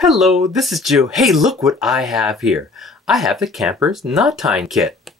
Hello, this is Joe. Hey, look what I have here. I have the Camper's knot tying kit.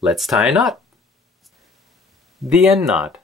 Let's tie a knot. The end knot.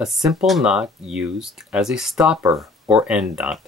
A simple knot used as a stopper or end knot.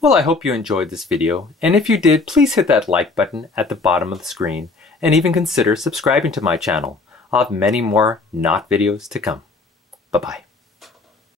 Well, I hope you enjoyed this video, and if you did, please hit that like button at the bottom of the screen, and even consider subscribing to my channel. I'll have many more knot videos to come. Bye-bye.